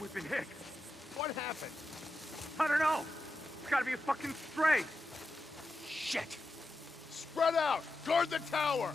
We've been hit. What happened? I don't know. It's gotta be a fucking stray. Shit! Spread out! Guard the tower!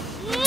I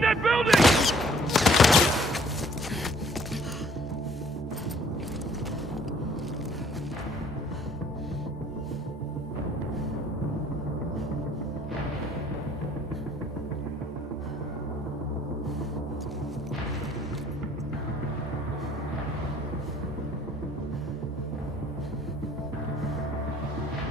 In that building!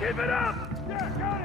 Keep it up! Yeah,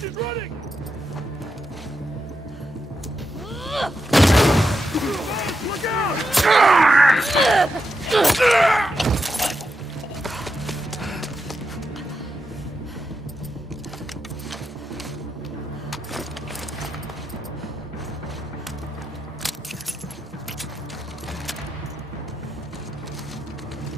She's running! Look out!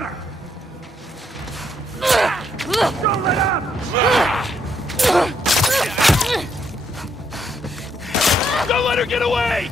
I! Don't let up! Don't let her get away!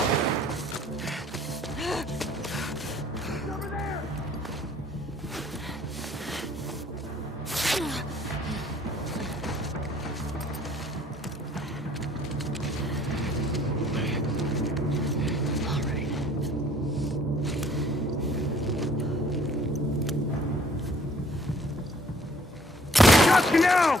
Now!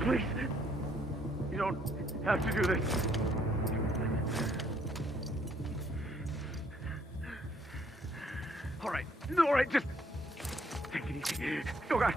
Please. You don't have to do this. All right. All right, just take it easy. Oh, God.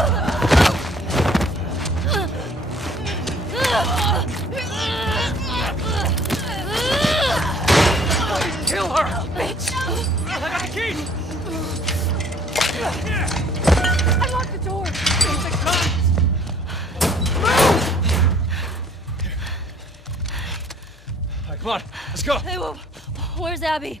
Come on, let's go. Hey, wh- where's Abby?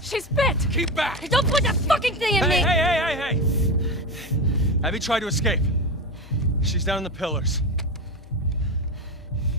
She's bit! Keep back. Hey, don't put that fucking thing in Hey, me! hey, hey, hey, hey! Abby tried to escape. She's down in the pillars.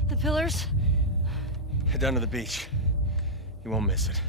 The pillars? Head down to the beach. You won't miss it.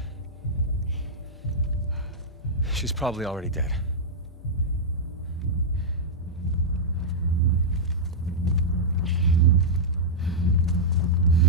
She's probably already dead.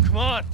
Come on!